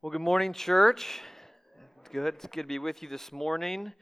Well, good morning, church. It's good. It's good to be with you this morning.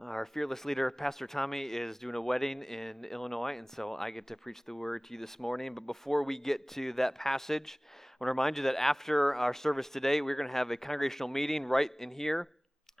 Our fearless leader, Pastor Tommy, is doing a wedding in Illinois, and so I get to preach the word to you this morning. But before we get to that passage, I want to remind you that after our service today, we're going to have a congregational meeting right in here.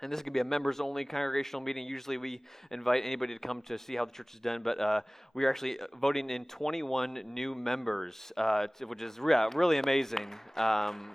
And this to be a members only congregational meeting. Usually we invite anybody to come to see how the church is done, but uh, we are actually voting in 21 new members, uh, which is really amazing. Um,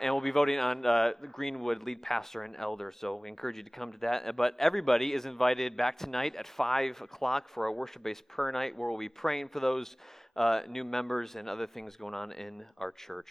and we'll be voting on uh, Greenwood lead pastor and elder. So we encourage you to come to that. But everybody is invited back tonight at 5 o'clock for our worship based prayer night where we'll be praying for those uh, new members and other things going on in our church.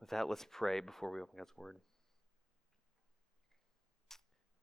With that, let's pray before we open God's Word.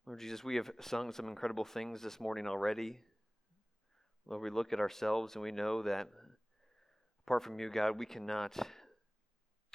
Lord Jesus, we have sung some incredible things this morning already. Lord, we look at ourselves and we know that apart from you, God, we cannot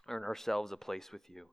earn ourselves a place with you.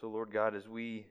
So, Lord God, as we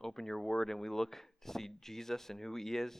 open your word and we look to see Jesus and who he is,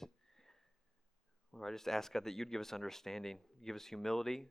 Lord, I just ask God that you'd give us understanding, give us humility.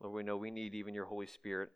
Lord, we know we need even your Holy Spirit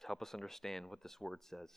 to help us understand what this word says.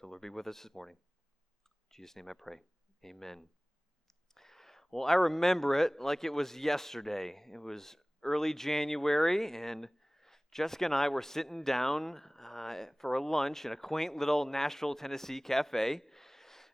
So, Lord, be with us this morning. In Jesus' name I pray. Amen. Well, I remember it like it was yesterday. It was early January, and Jessica and I were sitting down uh, for a lunch in a quaint little Nashville, Tennessee cafe.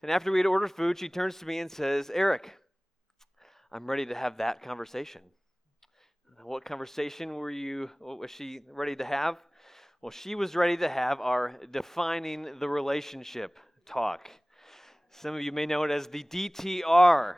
And after we had ordered food, she turns to me and says, Eric, I'm ready to have that conversation. What conversation were you, what was she ready to have? Well, she was ready to have our defining the relationship talk. Some of you may know it as the DTR,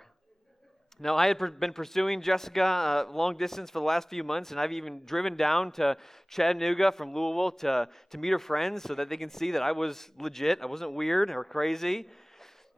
now, I had been pursuing Jessica uh, long distance for the last few months, and I've even driven down to Chattanooga from Louisville to, to meet her friends so that they can see that I was legit. I wasn't weird or crazy.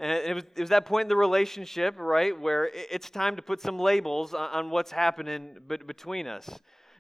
And it was, it was that point in the relationship, right, where it's time to put some labels on, on what's happening between us.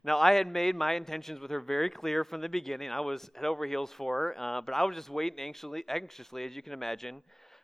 Now, I had made my intentions with her very clear from the beginning. I was head over heels for her, uh, but I was just waiting anxiously, anxiously, as you can imagine,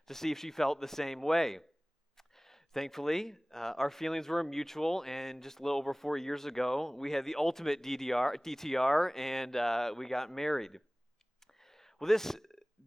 to see if she felt the same way. Thankfully, uh, our feelings were mutual, and just a little over four years ago, we had the ultimate DDR, DTR, and uh, we got married. Well, this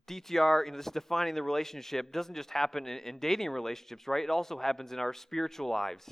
DTR, you know, this defining the relationship, doesn't just happen in, in dating relationships, right? It also happens in our spiritual lives.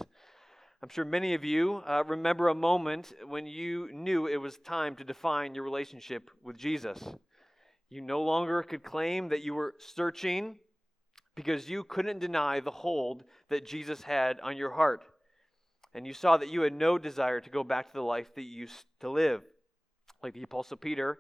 I'm sure many of you uh, remember a moment when you knew it was time to define your relationship with Jesus. You no longer could claim that you were searching because you couldn't deny the hold that Jesus had on your heart. And you saw that you had no desire to go back to the life that you used to live. Like the Apostle Peter,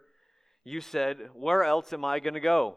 you said, Where else am I going to go?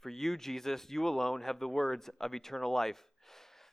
For you, Jesus, you alone have the words of eternal life.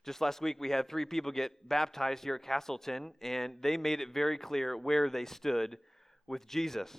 Just last week, we had three people get baptized here at Castleton, and they made it very clear where they stood with Jesus.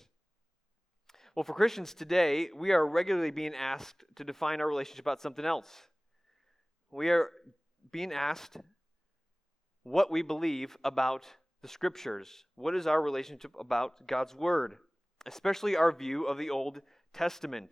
Well, for Christians today, we are regularly being asked to define our relationship about something else we are being asked what we believe about the scriptures. What is our relationship about God's word, especially our view of the Old Testament?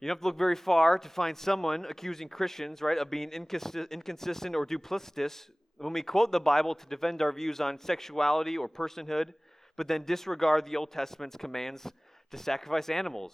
You don't have to look very far to find someone accusing Christians, right, of being inconsistent or duplicitous when we quote the Bible to defend our views on sexuality or personhood, but then disregard the Old Testament's commands to sacrifice animals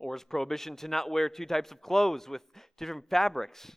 or his prohibition to not wear two types of clothes with different fabrics,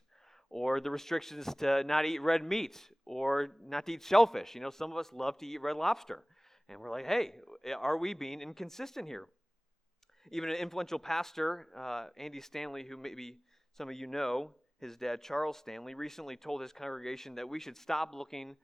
or the restrictions to not eat red meat or not to eat shellfish. You know, some of us love to eat red lobster. And we're like, hey, are we being inconsistent here? Even an influential pastor, uh, Andy Stanley, who maybe some of you know, his dad, Charles Stanley, recently told his congregation that we should stop looking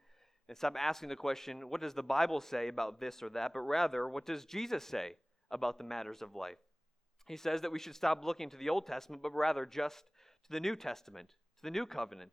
and stop asking the question, what does the Bible say about this or that, but rather, what does Jesus say about the matters of life? He says that we should stop looking to the Old Testament, but rather just to the New Testament, to the New Covenant.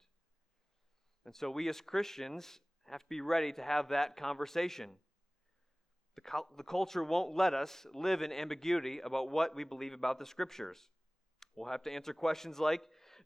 And so we as Christians have to be ready to have that conversation. The, the culture won't let us live in ambiguity about what we believe about the Scriptures. We'll have to answer questions like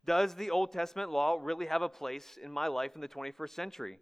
Does the Old Testament law really have a place in my life in the 21st century?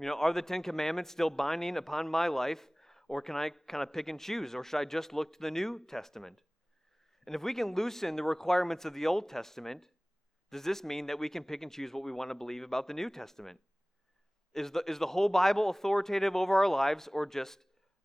You know, are the Ten Commandments still binding upon my life, or can I kind of pick and choose, or should I just look to the New Testament? And if we can loosen the requirements of the Old Testament, does this mean that we can pick and choose what we want to believe about the New Testament? Is the, is the whole Bible authoritative over our lives or just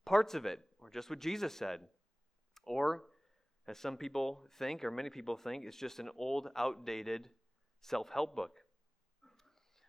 parts of it, or just what Jesus said. Or, as some people think, or many people think, it's just an old, outdated self help book.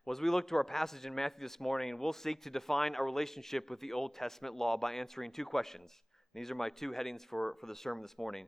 Well, as we look to our passage in Matthew this morning, we'll seek to define our relationship with the Old Testament law by answering two questions. These are my two headings for, for the sermon this morning.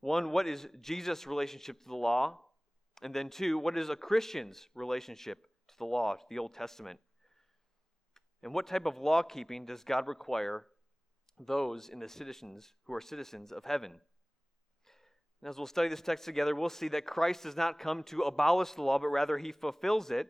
One, what is Jesus' relationship to the law? And then two, what is a Christian's relationship to the law, to the Old Testament? And what type of law keeping does God require those in the citizens who are citizens of heaven? And as we'll study this text together, we'll see that Christ does not come to abolish the law, but rather he fulfills it,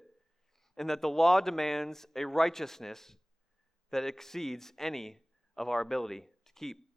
and that the law demands a righteousness that exceeds any of our ability to keep.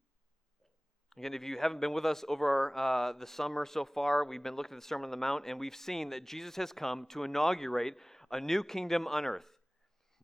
Again, if you haven't been with us over uh, the summer so far, we've been looking at the Sermon on the Mount, and we've seen that Jesus has come to inaugurate a new kingdom on earth.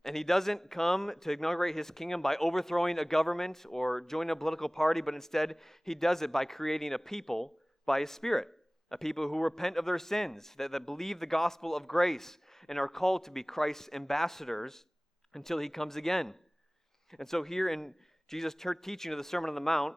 And he doesn't come to inaugurate his kingdom by overthrowing a government or joining a political party, but instead, he does it by creating a people by his Spirit, a people who repent of their sins, that, that believe the gospel of grace, and are called to be Christ's ambassadors until he comes again. And so, here in Jesus' teaching of the Sermon on the Mount,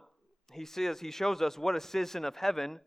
he says he shows us what a citizen of heaven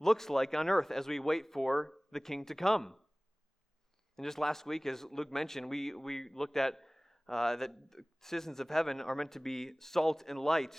looks like on earth as we wait for the king to come. And just last week, as Luke mentioned, we, we looked at uh, that citizens of heaven are meant to be salt and light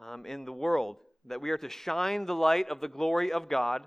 um, in the world, that we are to shine the light of the glory of God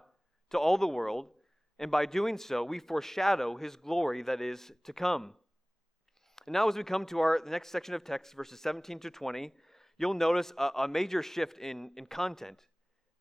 to all the world, and by doing so, we foreshadow his glory that is to come. And now, as we come to our next section of text, verses 17 to 20, you'll notice a, a major shift in, in content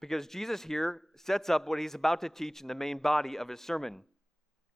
because Jesus here sets up what he's about to teach in the main body of his sermon.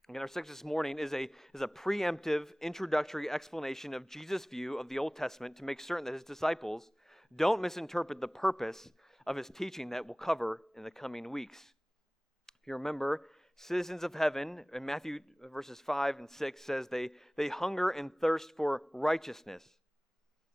Again, our section this morning is a, is a preemptive introductory explanation of Jesus' view of the Old Testament to make certain that his disciples don't misinterpret the purpose of his teaching that we'll cover in the coming weeks. If you remember, citizens of heaven, in Matthew verses 5 and 6 says they, they hunger and thirst for righteousness.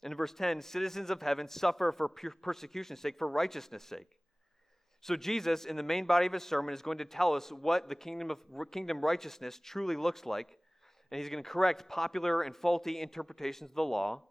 In verse 10, citizens of heaven suffer for persecution's sake, for righteousness' sake. So Jesus, in the main body of his sermon, is going to tell us what the kingdom of kingdom righteousness truly looks like, and he's going to correct popular and faulty interpretations of the law,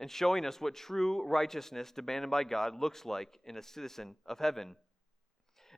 and showing us what true righteousness demanded by God looks like in a citizen of heaven.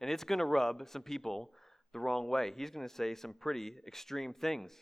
And it's going to rub some people the wrong way. He's going to say some pretty extreme things.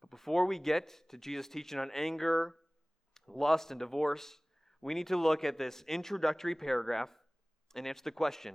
But before we get to Jesus' teaching on anger, lust, and divorce, we need to look at this introductory paragraph and answer the question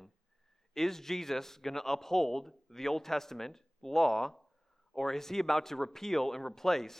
Is Jesus going to uphold the Old Testament law, or is he about to repeal and replace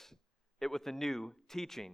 it with a new teaching?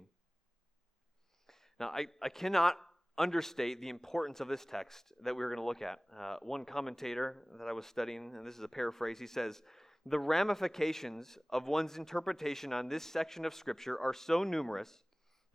Now, I, I cannot understate the importance of this text that we're going to look at. Uh, one commentator that I was studying, and this is a paraphrase, he says, The ramifications of one's interpretation on this section of Scripture are so numerous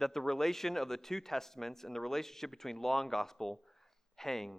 that the relation of the two testaments and the relationship between law and gospel hang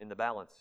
in the balance.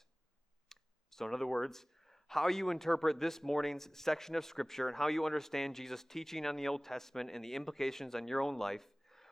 So, in other words, how you interpret this morning's section of Scripture and how you understand Jesus' teaching on the Old Testament and the implications on your own life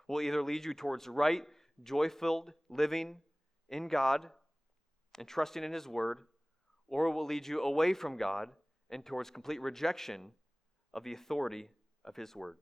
will either lead you towards right, joy filled living in God and trusting in His Word, or it will lead you away from God and towards complete rejection of the authority of His Word.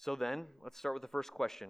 So then, let's start with the first question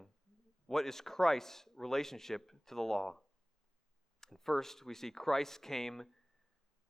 What is Christ's relationship to the law? And first, we see Christ came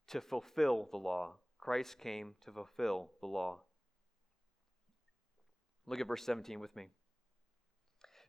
to fulfill the law. Christ came to fulfill the law. Look at verse 17 with me.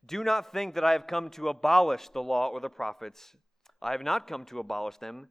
Do not think that I have come to abolish the law or the prophets. I have not come to abolish them,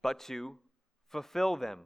but to fulfill them.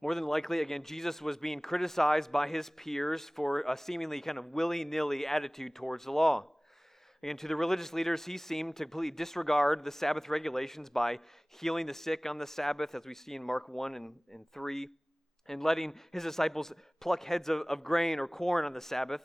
More than likely, again, Jesus was being criticized by his peers for a seemingly kind of willy nilly attitude towards the law. Again, to the religious leaders, he seemed to completely disregard the Sabbath regulations by healing the sick on the Sabbath, as we see in Mark 1 and, and 3, and letting his disciples pluck heads of, of grain or corn on the Sabbath.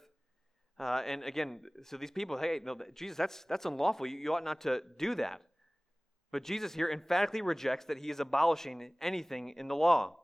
Uh, and again, so these people, hey, no, Jesus, that's, that's unlawful. You, you ought not to do that. But Jesus here emphatically rejects that he is abolishing anything in the law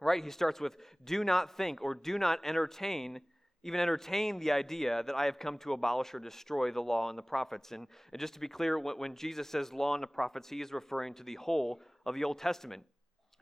right? He starts with, do not think or do not entertain, even entertain the idea that I have come to abolish or destroy the law and the prophets. And, and just to be clear, when, Jesus says law and the prophets, he is referring to the whole of the Old Testament.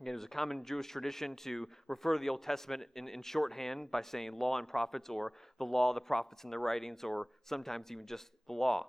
Again, it was a common Jewish tradition to refer to the Old Testament in, in shorthand by saying law and prophets, or the law, the prophets, and the writings, or sometimes even just the law.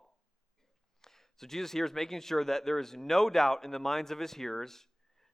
So Jesus here is making sure that there is no doubt in the minds of his hearers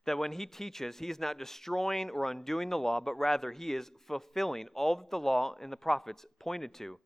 that when he teaches, he is not destroying or undoing the law, but rather he is fulfilling all that the law and the prophets pointed to.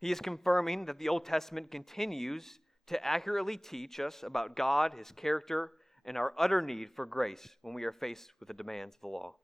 He is confirming that the Old Testament continues to accurately teach us about God, his character, and our utter need for grace when we are faced with the demands of the law.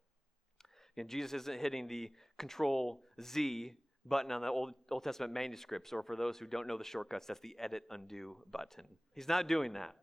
And Jesus isn't hitting the Control Z button on the Old, Old Testament manuscripts, or for those who don't know the shortcuts, that's the edit undo button. He's not doing that.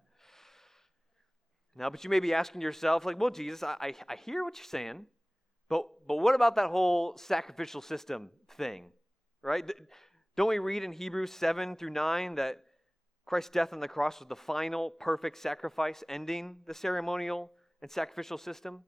Now, but you may be asking yourself, like, well, Jesus, I, I, I hear what you're saying, but, but what about that whole sacrificial system thing, right? Don't we read in Hebrews 7 through 9 that Christ's death on the cross was the final perfect sacrifice, ending the ceremonial and sacrificial system?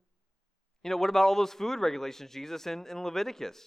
You know, what about all those food regulations, Jesus, in, in Leviticus?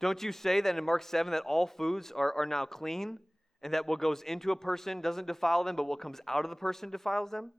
Don't you say that in Mark 7 that all foods are, are now clean and that what goes into a person doesn't defile them, but what comes out of the person defiles them?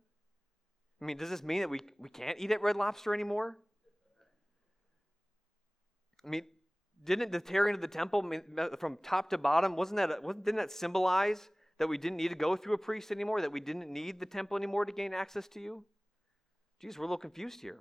I mean, does this mean that we, we can't eat at Red Lobster anymore? I mean, didn't the tearing of the temple uh, from top to bottom, wasn't that, wasn't, didn't that symbolize that we didn't need to go through a priest anymore, that we didn't need the temple anymore to gain access to you? Geez, we're a little confused here.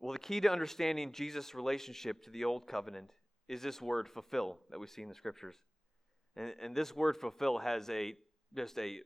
Well, the key to understanding Jesus' relationship to the old covenant is this word fulfill that we see in the scriptures. And, and this word fulfill has a just a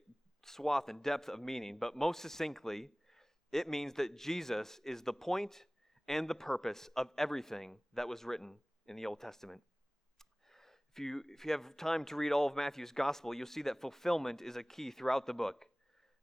swath and depth of meaning, but most succinctly, it means that Jesus is the point and the purpose of everything that was written in the Old Testament. If you, if you have time to read all of Matthew's gospel, you'll see that fulfillment is a key throughout the book.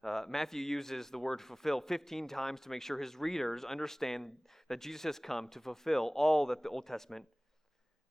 Uh, Matthew uses the word fulfill 15 times to make sure his readers understand that Jesus has come to fulfill all that the Old Testament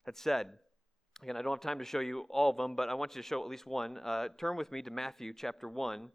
had said. Again, I don't have time to show you all of them, but I want you to show at least one. Uh, turn with me to Matthew chapter 1,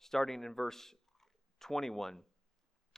starting in verse 21.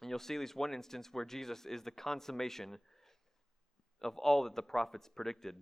And you'll see at least one instance where Jesus is the consummation of all that the prophets predicted.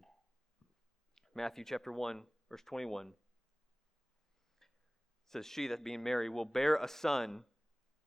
Matthew chapter 1, verse 21 says, She that being Mary will bear a son,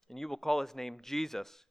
and you will call his name Jesus,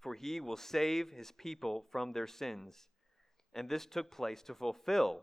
for he will save his people from their sins. And this took place to fulfill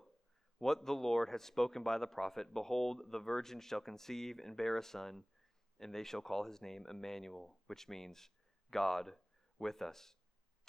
what the Lord had spoken by the prophet Behold, the virgin shall conceive and bear a son, and they shall call his name Emmanuel, which means God with us.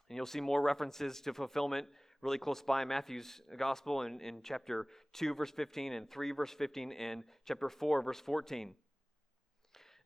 And you'll see more references to fulfillment really close by Matthew's gospel in, in chapter 2, verse 15, and 3, verse 15, and chapter 4, verse 14.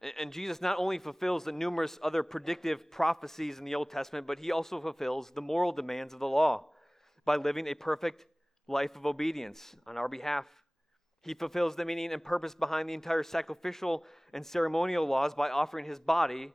And, and Jesus not only fulfills the numerous other predictive prophecies in the Old Testament, but he also fulfills the moral demands of the law by living a perfect life of obedience on our behalf. He fulfills the meaning and purpose behind the entire sacrificial and ceremonial laws by offering his body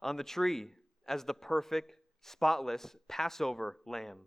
on the tree as the perfect, spotless Passover lamb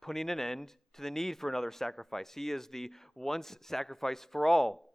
putting an end to the need for another sacrifice. He is the once sacrifice for all.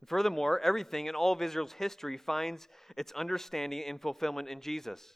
And furthermore, everything in all of Israel's history finds its understanding and fulfillment in Jesus.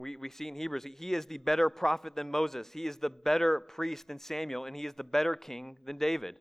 We, we see in Hebrews, he is the better prophet than Moses. He is the better priest than Samuel, and he is the better king than David.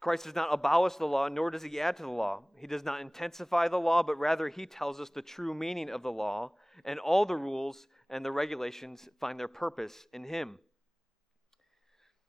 Christ does not abolish the law, nor does he add to the law. He does not intensify the law, but rather he tells us the true meaning of the law, and all the rules and the regulations find their purpose in him.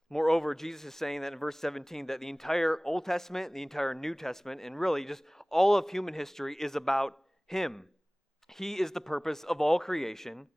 Moreover, Jesus is saying that in verse 17 that the entire Old Testament, the entire New Testament, and really just all of human history is about him. He is the purpose of all creation.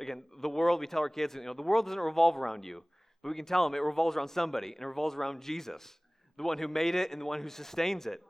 Again, the world, we tell our kids, you know, the world doesn't revolve around you. But we can tell them it revolves around somebody, and it revolves around Jesus, the one who made it and the one who sustains it.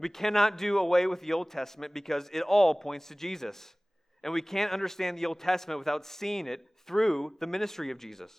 We cannot do away with the Old Testament because it all points to Jesus. And we can't understand the Old Testament without seeing it through the ministry of Jesus.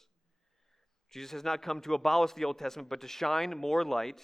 Jesus has not come to abolish the Old Testament, but to shine more light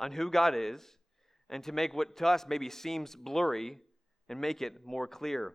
on who God is and to make what to us maybe seems blurry and make it more clear.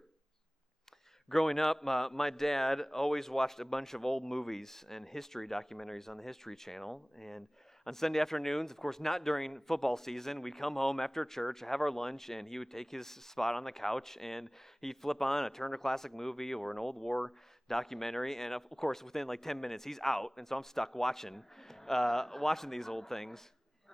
Growing up, uh, my dad always watched a bunch of old movies and history documentaries on the History Channel. And on Sunday afternoons, of course, not during football season, we'd come home after church, have our lunch, and he would take his spot on the couch and he'd flip on a Turner Classic movie or an old war documentary. And of course, within like 10 minutes, he's out. And so I'm stuck watching, uh, watching these old things.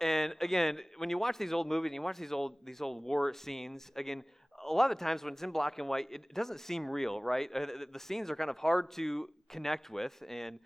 And again, when you watch these old movies and you watch these old these old war scenes, again, a lot of times when it's in black and white, it, doesn't seem real, right? Uh, the, scenes are kind of hard to connect with, and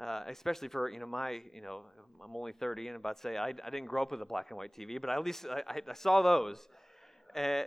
uh, especially for you know my you know I'm only 30 and about to say I, I didn't grow up with a black and white TV, but at least I, I saw those. Uh,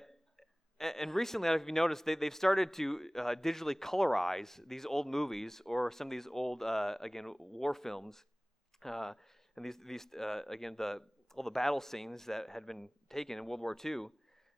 and recently, if you noticed, they, they've started to uh, digitally colorize these old movies or some of these old, uh, again, war films. And these, these uh, again, the, all the battle scenes that had been taken in World War II.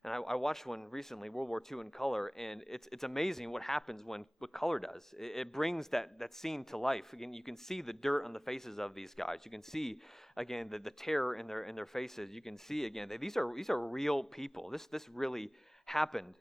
And I, I, watched one recently, World War II in color, and it's, it's amazing what happens when what color does. It, it, brings that, that scene to life. Again, you can see the dirt on the faces of these guys. You can see, again, the, the terror in their, in their faces. You can see, again, they, these, are, these are real people. This, this really happened.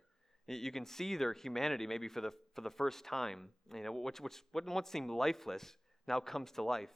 You can see their humanity maybe for the, for the first time. You know, which, which, what once seemed lifeless now comes to life.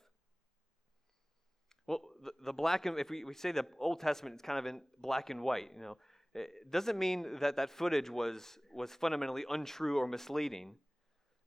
Well, the, the black and if we, we say the Old Testament is kind of in black and white, you know, it doesn't mean that that footage was, was fundamentally untrue or misleading.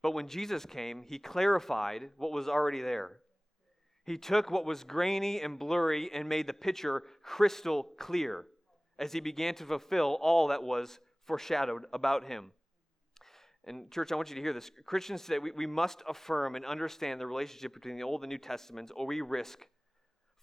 But when Jesus came, he clarified what was already there. He took what was grainy and blurry and made the picture crystal clear as he began to fulfill all that was foreshadowed about him. And, church, I want you to hear this. Christians today, we, we must affirm and understand the relationship between the Old and New Testaments, or we risk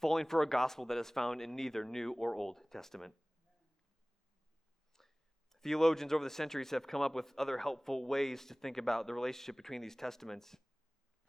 falling for a gospel that is found in neither New or Old Testament. Theologians over the centuries have come up with other helpful ways to think about the relationship between these testaments.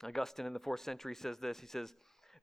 Augustine in the fourth century says this He says,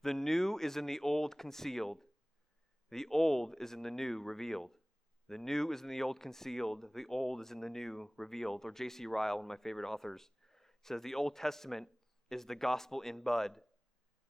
The new is in the old concealed, the old is in the new revealed. The new is in the old concealed, the old is in the new revealed. Or J.C. Ryle, one of my favorite authors, says the Old Testament is the gospel in bud,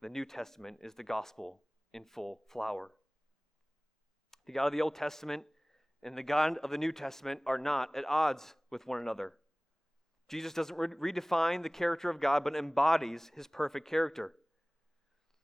the New Testament is the gospel in full flower. The God of the Old Testament and the God of the New Testament are not at odds with one another. Jesus doesn't re- redefine the character of God, but embodies his perfect character.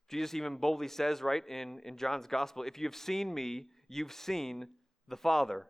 Jesus even boldly says, right, in, in John's gospel, if you've seen me, you've seen the Father.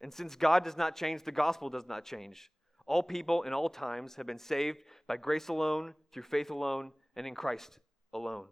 And since God does not change, the gospel does not change. All people in all times have been saved by grace alone, through faith alone, and in Christ alone.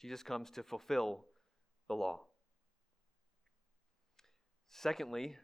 Jesus comes to fulfill the law. Secondly,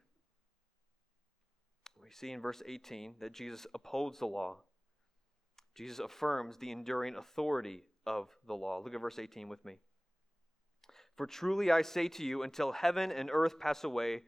we see in verse 18 that Jesus upholds the law. Jesus affirms the enduring authority of the law. Look at verse 18 with me. For truly I say to you, until heaven and earth pass away,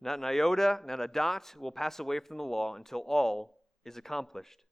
not an iota, not a dot will pass away from the law until all is accomplished.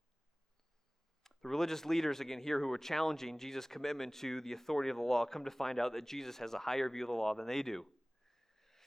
The religious leaders, again, here who are challenging Jesus' commitment to the authority of the law, come to find out that Jesus has a higher view of the law than they do.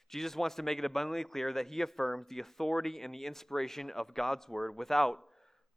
Jesus wants to make it abundantly clear that he affirms the authority and the inspiration of God's word without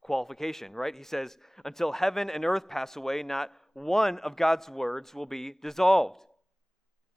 qualification, right? He says, Until heaven and earth pass away, not one of God's words will be dissolved.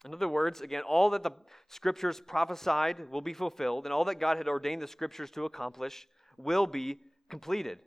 In other words, again, all that the scriptures prophesied will be fulfilled, and all that God had ordained the scriptures to accomplish will be completed.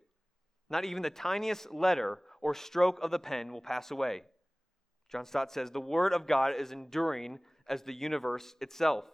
Not even the tiniest letter or stroke of the pen will pass away. John Stott says, The word of God is enduring as the universe itself.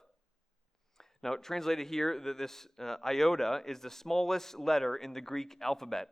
Now, translated here, that this uh, iota is the smallest letter in the Greek alphabet.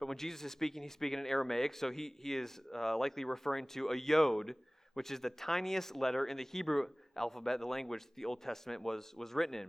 But when Jesus is speaking, he's speaking in Aramaic, so he, he is uh, likely referring to a yod, which is the tiniest letter in the Hebrew alphabet, the language the Old Testament was, was written in.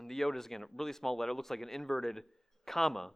And the yod is, again, a really small letter. It looks like an inverted comma.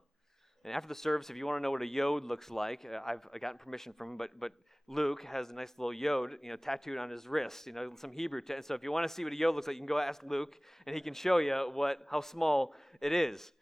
And after the service, if you want to know what a yod looks like, uh, I've, gotten permission from him, but, but Luke has a nice little yod, you know, tattooed on his wrist, you know, some Hebrew. T- so if you want to see what a yod looks like, you can go ask Luke, and he can show you what how small it is.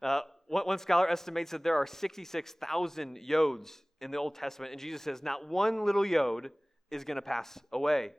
Uh, one, one scholar estimates that there are 66,000 yods in the Old Testament, and Jesus says not one little yod is going to pass away.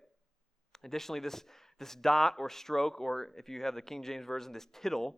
Additionally, this, this dot or stroke, or if you have the King James Version, this tittle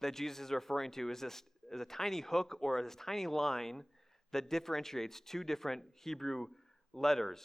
that Jesus is referring to is this is a tiny hook or this tiny line that differentiates two different Hebrew letters.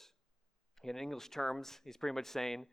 In English terms, he's pretty much saying,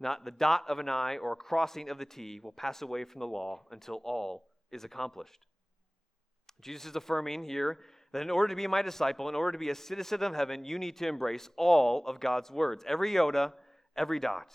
not the dot of an I or a crossing of the T will pass away from the law until all is accomplished. Jesus is affirming here that in order to be my disciple, in order to be a citizen of heaven, you need to embrace all of God's words, every iota, every dot.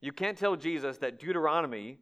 You can't tell Jesus that Deuteronomy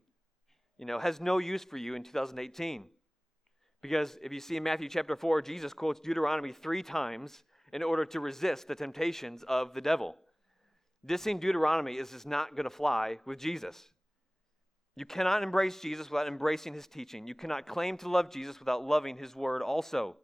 you know, has no use for you in 2018. Because if you see in Matthew chapter 4, Jesus quotes Deuteronomy three times, in order to resist the temptations of the devil. Dissing Deuteronomy is just not going to fly with Jesus. You cannot embrace Jesus without embracing his teaching. You cannot claim to love Jesus without loving his word also.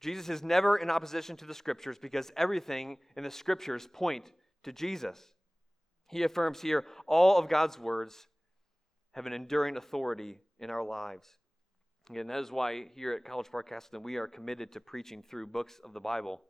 Jesus is never in opposition to the scriptures because everything in the scriptures point to Jesus. He affirms here all of God's words have an enduring authority in our lives. Again, that is why here at College Park Castleton we are committed to preaching through books of the Bible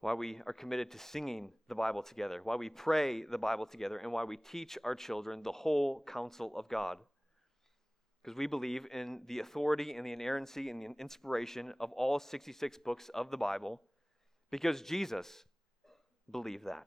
why we are committed to singing the Bible together, why we pray the Bible together, and why we teach our children the whole counsel of God. Because we believe in the authority and the inerrancy and the inspiration of all 66 books of the Bible, because Jesus believed that.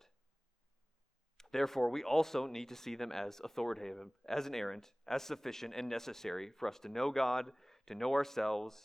Therefore, we also need to see them as authoritative, as inerrant, as sufficient, and necessary for us to know God, to know ourselves,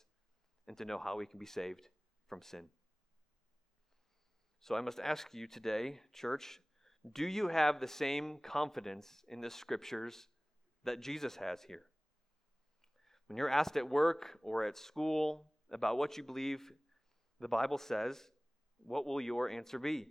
and to know how we can be saved from sin. So I must ask you today, church, do you have the same confidence in the scriptures that Jesus has here? When you're asked at work or at school about what you believe the Bible says, what will your answer be?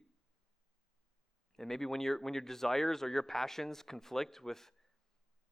And maybe when, your when your desires or your passions conflict with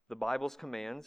the Bible's commands,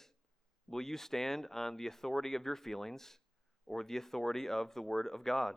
will you stand on the authority of your feelings or the authority of the Word of God?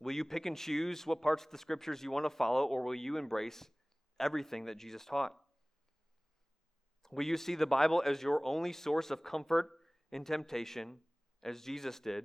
Will you pick and choose what parts of the scriptures you want to follow, or will you embrace everything that Jesus taught? Will you see the Bible as your only source of comfort in temptation, as Jesus did,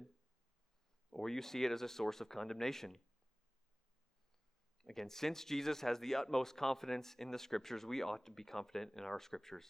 or you see it as a source of condemnation? Again, since Jesus has the utmost confidence in the scriptures, we ought to be confident in our scriptures.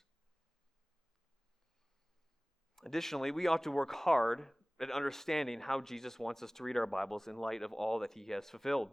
Additionally, we ought to work hard at understanding how Jesus wants us to read our Bibles in light of all that he has fulfilled.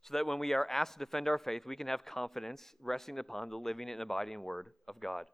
So that when we are asked to defend our faith, we can have confidence resting upon the living and abiding Word of God.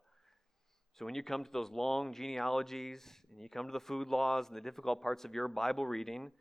So when you come to those long genealogies and you come to the food laws and the difficult parts of your Bible reading,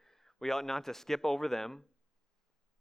we ought not to skip over them.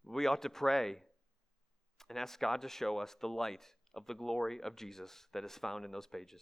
We ought to pray and ask God to show us the light of the glory of Jesus that is found in those pages,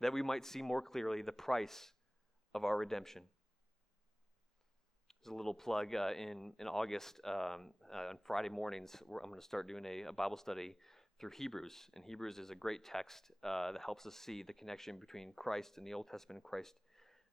that we might see more clearly the price of our redemption. There's a little plug uh, in, in August um, uh, on Friday mornings. I'm going to start doing a, a, Bible study through Hebrews. And Hebrews is a great text uh, that helps us see the connection between Christ in the Old Testament and Christ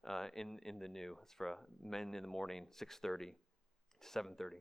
uh, in, in the New. It's for men in the morning, 6.30 to 7.30.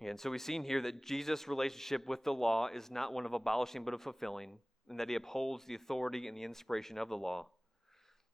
And so we've seen here that Jesus' relationship with the law is not one of abolishing but of fulfilling, and that he upholds the authority and the inspiration of the law.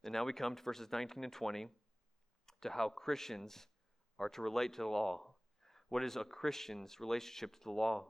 And now we come to verses 19 and 20 to how Christians are to relate to the law. What is a Christian's relationship to the law?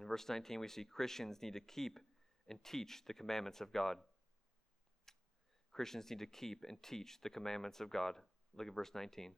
In verse 19, we see Christians need to keep and teach the commandments of God. Christians need to keep and teach the commandments of God. Look at verse 19.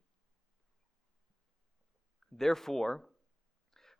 Therefore,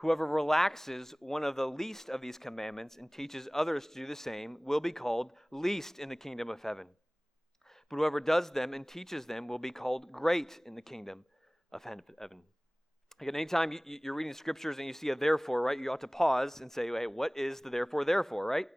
Whoever relaxes one of the least of these commandments and teaches others to do the same will be called least in the kingdom of heaven. But whoever does them and teaches them will be called great in the kingdom of heaven. Again, anytime you're reading scriptures and you see a therefore, right, you ought to pause and say, hey, what is the therefore, therefore, right?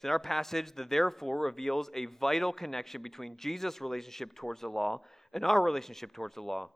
So in our passage, the therefore reveals a vital connection between Jesus' relationship towards the law and our relationship towards the law.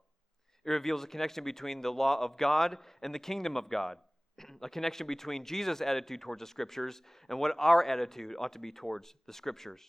It reveals a connection between the law of God and the kingdom of God, a connection between Jesus' attitude towards the scriptures and what our attitude ought to be towards the scriptures.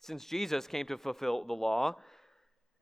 Since Jesus came to fulfill the law,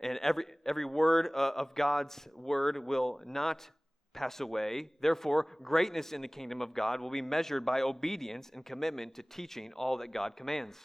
and every, every word uh, of God's word will not pass away. Therefore, greatness in the kingdom of God will be measured by obedience and commitment to teaching all that God commands.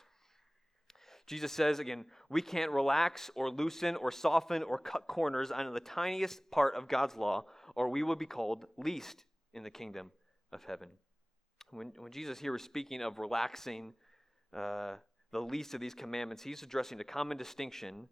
Jesus says again, we can't relax or loosen or soften or cut corners on the tiniest part of God's law, or we will be called least in the kingdom of heaven. When, when Jesus here is speaking of relaxing uh, the least of these commandments, he's addressing a common distinction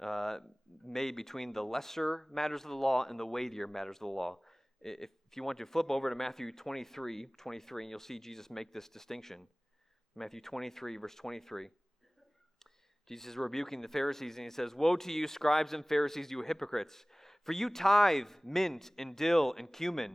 uh, made between the lesser matters of the law and the weightier matters of the law. If, if you want to flip over to Matthew 23, 23, and you'll see Jesus make this distinction. Matthew 23, verse 23. Jesus is rebuking the Pharisees and he says, Woe to you, scribes and Pharisees, you hypocrites! For you tithe mint and dill and cumin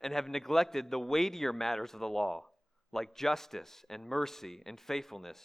and have neglected the weightier matters of the law, like justice and mercy and faithfulness.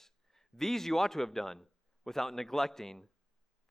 These you ought to have done without neglecting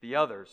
the others.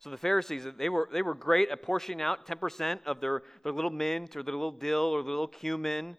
So the Pharisees, they were, they were great at portioning out 10% of their, their little mint or their little dill or their little cumin.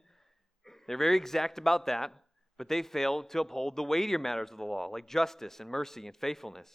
They're very exact about that, but they failed to uphold the weightier matters of the law, like justice and mercy and faithfulness.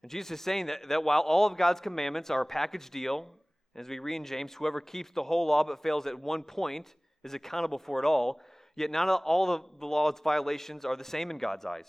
And Jesus is saying that, that while all of God's commandments are a package deal, as we read in James, whoever keeps the whole law but fails at one point is accountable for it all, yet not all of the law's violations are the same in God's eyes.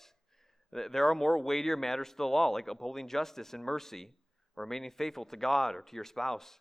There are more weightier matters to the law, like upholding justice and mercy, or remaining faithful to God or to your spouse.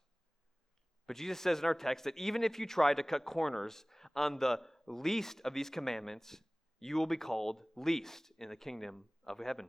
But Jesus says in our text that even if you try to cut corners on the least of these commandments, you will be called least in the kingdom of heaven.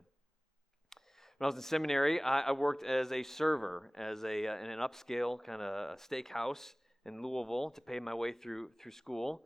When I was in seminary, I, I worked as a server as a, uh, in an upscale kind of steakhouse in Louisville to pay my way through, through school.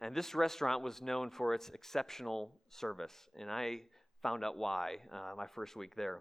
And this restaurant was known for its exceptional service. And I found out why uh, my first week there.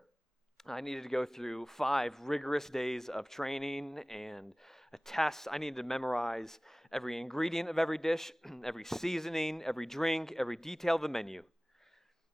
I needed to go through five rigorous days of training and a test. I needed to memorize every ingredient of every dish, every seasoning, every drink, every detail of the menu.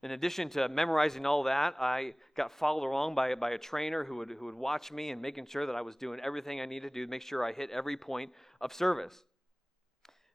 In addition to memorizing all that, I got followed along by, by a trainer who would, who would watch me and making sure that I was doing everything I needed to do to make sure I hit every point of service.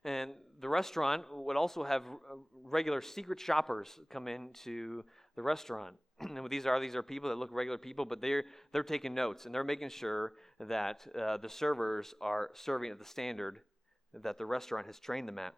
And the restaurant would also have uh, regular secret shoppers come into the restaurant. and these are, these are people that look regular people, but they're, they're taking notes and they're making sure that uh, the servers are serving at the standard that the restaurant has trained them at.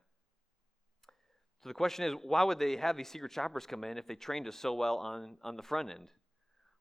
So the question is, why would they have these secret shoppers come in if they trained us so well on, on the front end?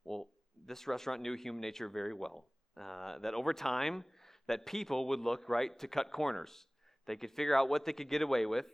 Well, this restaurant knew human nature very well. Uh, that over time, that people would look right to cut corners. They could figure out what they could get away with,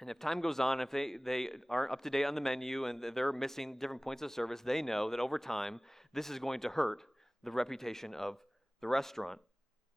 and if time goes on, if they, they aren't up to date on the menu and they're missing different points of service, they know that over time, this is going to hurt the reputation of the restaurant.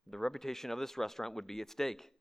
The reputation of this restaurant would be at stake.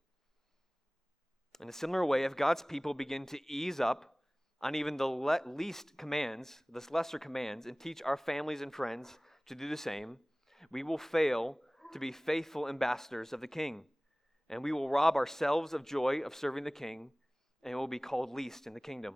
In a similar way, if God's people begin to ease up on even the le- least commands, the lesser commands, and teach our families and friends to do the same, we will fail to be faithful ambassadors of the King. And we will rob ourselves of joy of serving the King and will be called least in the kingdom.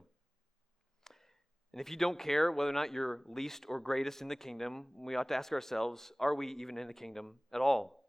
And if you don't care whether or not you're least or greatest in the kingdom, we ought to ask ourselves are we even in the kingdom at all?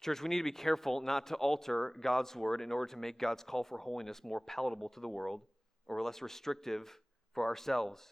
Church, we need to be careful not to alter God's word in order to make God's call for holiness more palatable to the world or less restrictive for ourselves.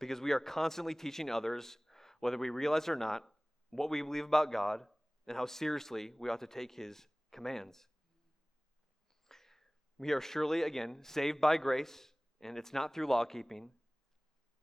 Because we are constantly teaching others, whether we realize or not, what we believe about God and how seriously we ought to take his commands. We are surely, again, saved by grace, and it's not through law keeping.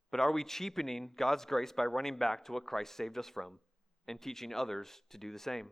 But are we cheapening God's grace by running back to what Christ saved us from and teaching others to do the same?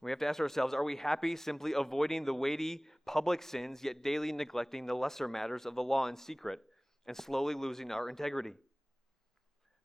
We have to ask ourselves are we happy simply avoiding the weighty public sins, yet daily neglecting the lesser matters of the law in secret and slowly losing our integrity?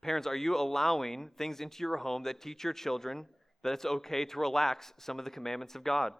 Parents, are you allowing things into your home that teach your children that it's okay to relax some of the commandments of God?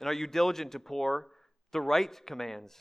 And are you diligent to pour the right commands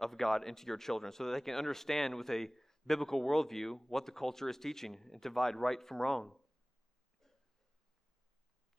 of God into your children so that they can understand with a biblical worldview what the culture is teaching and divide right from wrong?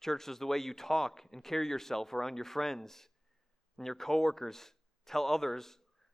Church is the way you talk and carry yourself around your friends and your coworkers. Tell others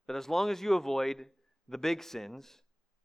that as long as you avoid the big sins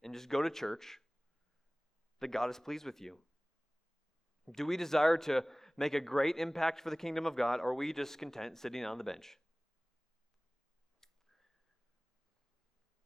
and just go to church, that God is pleased with you. Do we desire to make a great impact for the kingdom of God, or are we just content sitting on the bench?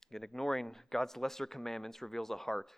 Again, ignoring God's lesser commandments reveals a heart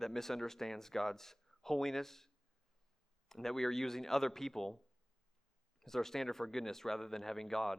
that misunderstands God's holiness and that we are using other people as our standard for goodness rather than having God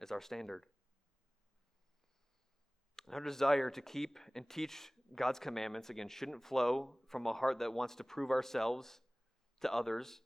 as our standard. Our desire to keep and teach God's commandments, again, shouldn't flow from a heart that wants to prove ourselves to others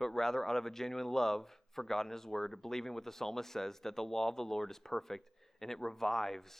but rather out of a genuine love for God and His Word, believing what the psalmist says that the law of the Lord is perfect and it revives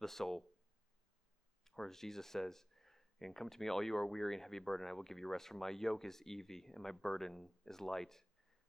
the soul. Or as Jesus says, and come to me, all you are weary and heavy burden, I will give you rest. For my yoke is easy and my burden is light.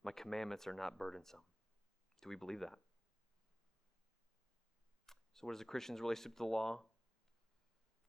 My commandments are not burdensome. Do we believe that? So, what is a Christian's relationship to the law?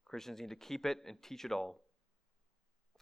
Christians need to keep it and teach it all.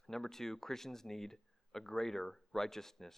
Number two, Christians need a greater righteousness.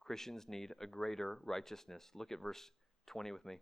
Christians need a greater righteousness. Look at verse 20 with me.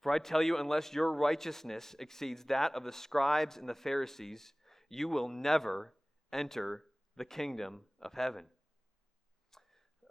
For I tell you, unless your righteousness exceeds that of the scribes and the Pharisees, you will never enter the kingdom of heaven.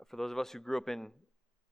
For those of us who grew up in,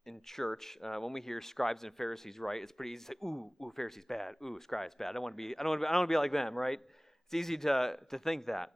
in church, uh, when we hear scribes and Pharisees, right, it's pretty easy to say, ooh, ooh, Pharisees bad, ooh, scribes bad. I don't want to be, I don't want to be, I don't want to be like them, right? It's easy to, to think that.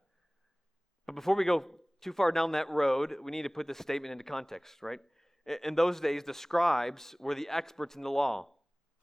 But before we go too far down that road, we need to put this statement into context, right? In those days, the scribes were the experts in the law.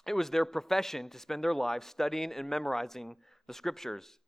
It was their profession to spend their lives studying and memorizing the scriptures,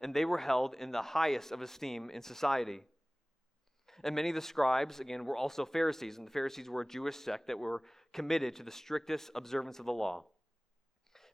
and they were held in the highest of esteem in society. And many of the scribes, again, were also Pharisees, and the Pharisees were a Jewish sect that were committed to the strictest observance of the law.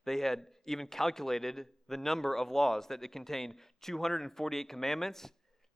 They had even calculated the number of laws that it contained 248 commandments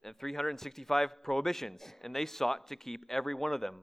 and 365 prohibitions, and they sought to keep every one of them.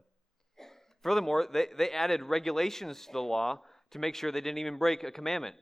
Furthermore, they, they added regulations to the law to make sure they didn't even break a commandment.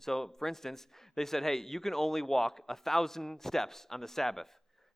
So, for instance, they said, hey, you can only walk a thousand steps on the Sabbath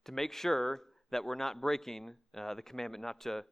to make sure that we're not breaking uh, the commandment not to,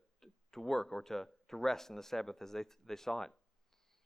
to work or to, to rest in the Sabbath as they, they saw it.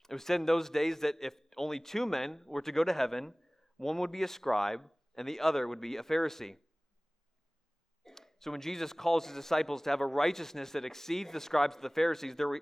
It was said in those days that if only two men were to go to heaven, one would be a scribe and the other would be a Pharisee. So when Jesus calls his disciples to have a righteousness that exceeds the scribes and the Pharisees, their,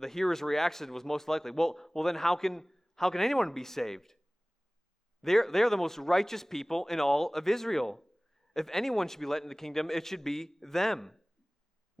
the hearer's reaction was most likely, well, well then how can, how can anyone be saved? They're, they're the most righteous people in all of Israel. If anyone should be let into the kingdom, it should be them.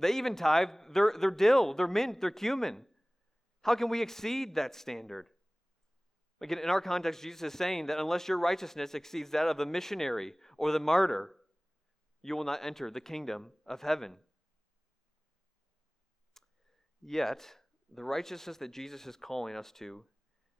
They even tithe their, their dill, their mint, their cumin. How can we exceed that standard? Again, in our context, Jesus is saying that unless your righteousness exceeds that of the missionary or the martyr, you will not enter the kingdom of heaven. Yet, the righteousness that Jesus is calling us to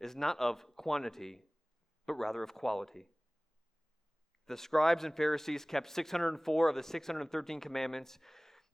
is not of quantity, but rather of quality. The scribes and Pharisees kept 604 of the 613 commandments.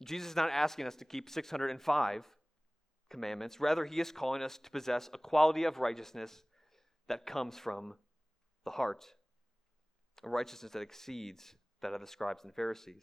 Jesus is not asking us to keep 605 commandments. Rather, he is calling us to possess a quality of righteousness that comes from the heart, a righteousness that exceeds that of the scribes and Pharisees.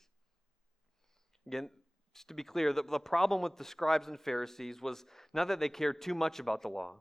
Again, just to be clear, the, the problem with the scribes and Pharisees was not that they cared too much about the law.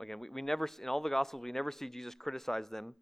Again, we, we never, in all the Gospels, we never see Jesus criticize them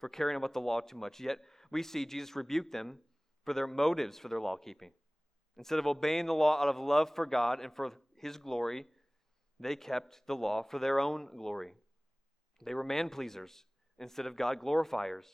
for caring about the law too much. Yet, we see Jesus rebuke them for their motives for their law keeping. Instead of obeying the law out of love for God and for his glory, they kept the law for their own glory. They were man pleasers instead of God glorifiers.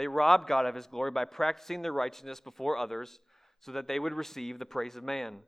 They robbed God of his glory by practicing their righteousness before others so that they would receive the praise of man.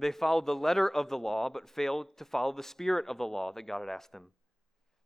They followed the letter of the law, but failed to follow the spirit of the law that God had asked them.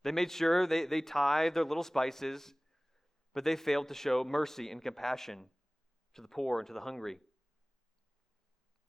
They made sure they, they tithed their little spices, but they failed to show mercy and compassion to the poor and to the hungry.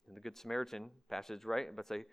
In the Good Samaritan passage, right? But say,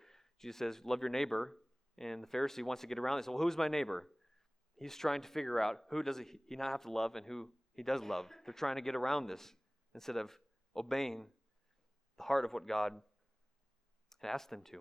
Jesus says, Love your neighbor. And the Pharisee wants to get around. Says, Well, who's my neighbor? He's trying to figure out who does he not have to love and who he does love. They're trying to get around this instead of obeying the heart of what God had asked them to.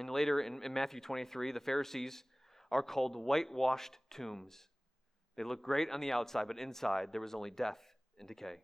And later in, in Matthew 23, the Pharisees are called whitewashed tombs. They look great on the outside, but inside there was only death and decay.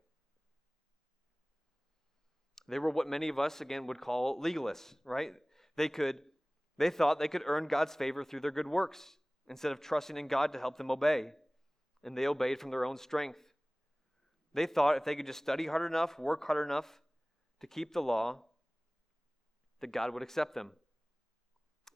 They were what many of us, again, would call legalists, right? They could, they thought they could earn God's favor through their good works instead of trusting in God to help them obey. And they obeyed from their own strength. They thought if they could just study hard enough, work hard enough to keep the law, that God would accept them.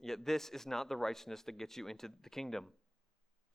Yet this is not the righteousness that gets you into the kingdom.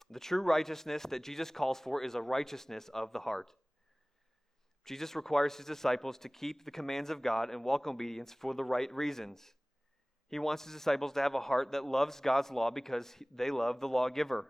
The true righteousness that Jesus calls for is a righteousness of the heart. Jesus requires his disciples to keep the commands of God and walk obedience for the right reasons. He wants his disciples to have a heart that loves God's law because they love the lawgiver.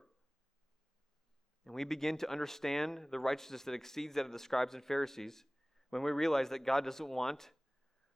And we begin to understand the righteousness that exceeds that of the scribes and Pharisees when we realize that God doesn't want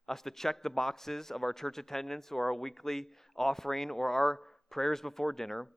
us to check the boxes of our church attendance or our weekly offering or our prayers before dinner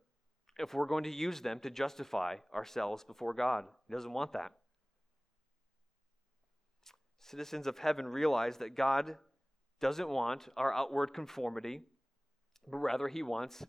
if we're going to use them to justify ourselves before God. He doesn't want that. Citizens of heaven realize that God doesn't want our outward conformity, but rather He wants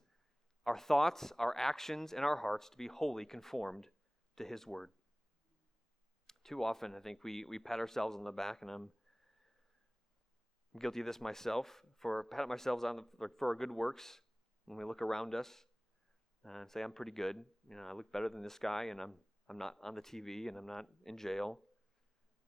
our thoughts, our actions, and our hearts to be wholly conformed to His Word. Too often, I think we, we pat ourselves on the back, and I'm guilty of this myself, for pat ourselves on the, for our good works when we look around us. uh, and say, I'm pretty good. You know, I look better than this guy, and I'm, I'm not on the TV, and I'm not in jail.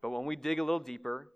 But when we dig a little deeper,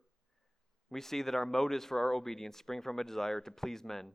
we see that our motives for our obedience spring from a desire to please men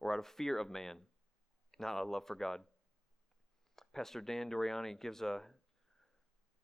or out of fear of man, not out of love for God. Pastor Dan Doriani gives a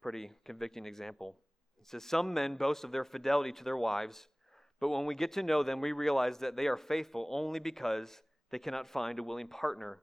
pretty convicting example. He says, Some men boast of their fidelity to their wives, but when we get to know them, we realize that they are faithful only because they cannot find a willing partner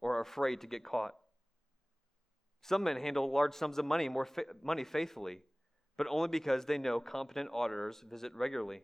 or are afraid to get caught. Some men handle large sums of money more fa- money faithfully, but only because they know competent auditors visit regularly.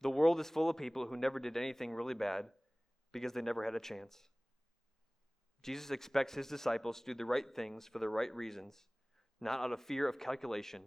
The world is full of people who never did anything really bad because they never had a chance. Jesus expects his disciples to do the right things for the right reasons, not out of fear of calculation,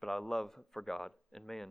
but out of love for God and man.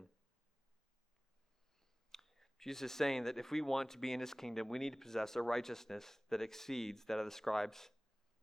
Jesus is saying that if we want to be in his kingdom, we need to possess a righteousness that exceeds that of the scribes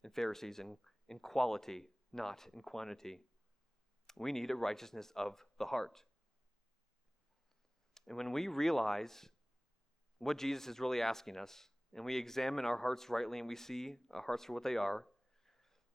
and Pharisees in, in quality, not in quantity. We need a righteousness of the heart. And when we realize what Jesus is really asking us, and we examine our hearts rightly and we see our hearts for what they are,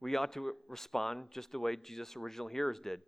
we ought to respond just the way Jesus' original hearers did.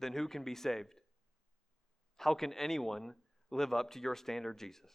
Then who can be saved? How can anyone live up to your standard, Jesus?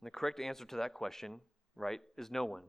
And the correct answer to that question, right, is no one.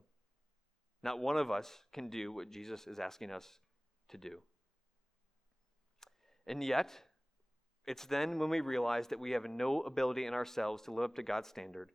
Not one of us can do what Jesus is asking us to do. And yet, it's then when we realize that we have no ability in ourselves to live up to God's standard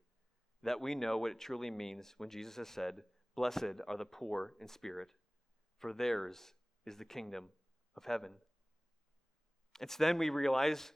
that we know what it truly means when Jesus has said, Blessed are the poor in spirit, for theirs is the kingdom of heaven. It's then we realize,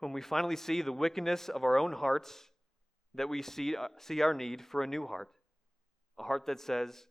when we finally see the wickedness of our own hearts, that we see, uh, see our need for a new heart. A heart that says,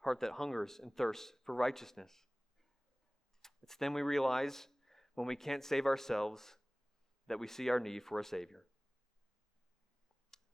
heart that hungers and thirsts for righteousness. It's then we realize when we can't save ourselves that we see our need for a Savior.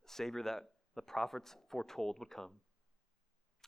A Savior that the prophets foretold would come.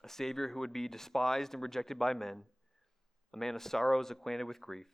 A Savior who would be despised and rejected by men. A man of sorrows, acquainted with grief.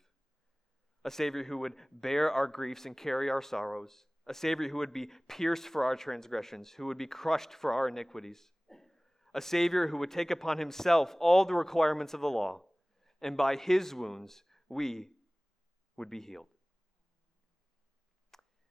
A Savior who would bear our griefs and carry our sorrows. A Savior who would be pierced for our transgressions, who would be crushed for our iniquities. A Savior who would take upon himself all the requirements of the law, and by his wounds we would be healed.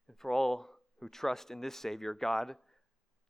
And for all who trust in this Savior, God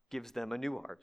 gives them a new heart,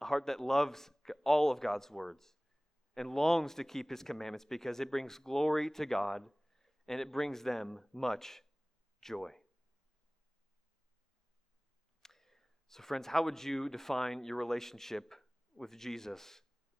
a heart that loves all of God's words and longs to keep His commandments because it brings glory to God and it brings them much joy. So, friends, how would you define your relationship with Jesus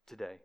today?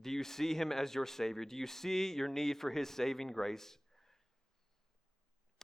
Do you see him as your Savior? Do you see your need for his saving grace?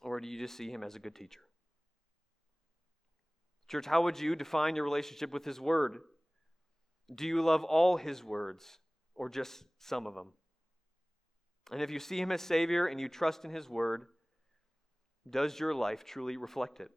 Or do you just see him as a good teacher? Church, how would you define your relationship with his word? Do you love all his words or just some of them? And if you see him as Savior and you trust in his word, does your life truly reflect it?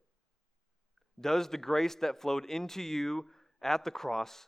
Does the grace that flowed into you at the cross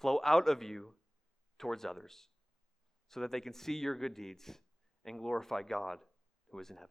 flow out of you towards others so that they can see your good deeds and glorify God who is in heaven.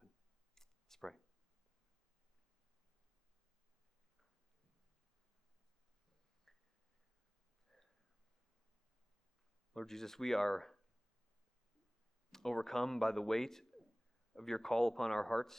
Let's pray. Lord Jesus, we are overcome by the weight of your call upon our hearts.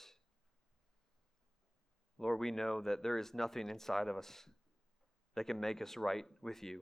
Lord, we know that there is nothing inside of us that can make us right with you.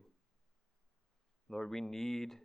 Lord, we need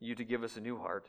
you to give us a new heart,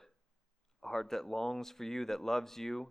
a heart that longs for you, that loves you,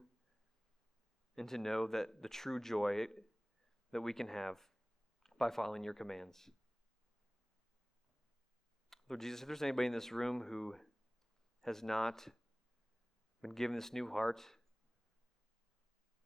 and to know that the true joy that we can have by following your commands. Lord Jesus, if there's anybody in this room who has not been given this new heart,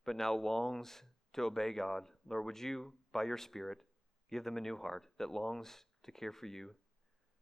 but now longs to obey God, Lord, would you, by your Spirit, give them a new heart that longs to care for you?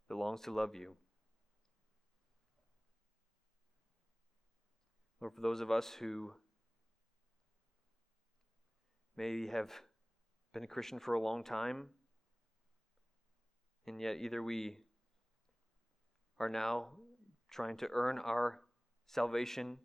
that longs to love you. Lord, for those of us who maybe have been a Christian for a long time, and yet either we are now trying to earn our salvation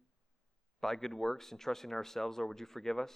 by good works and trusting ourselves, Lord, would you forgive us?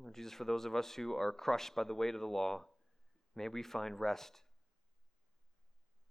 Lord Jesus, for those of us who are crushed by the weight of the law, may we find rest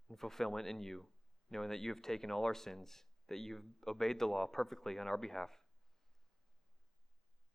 and fulfillment in you, knowing that you have taken all our sins, that you've obeyed the law perfectly on our behalf,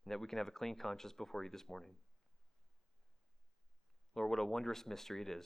and that we can have a clean conscience before you this morning. Lord, what a wondrous mystery it is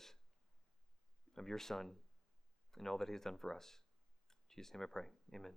of your Son and all that He's done for us. In Jesus' name I pray. Amen.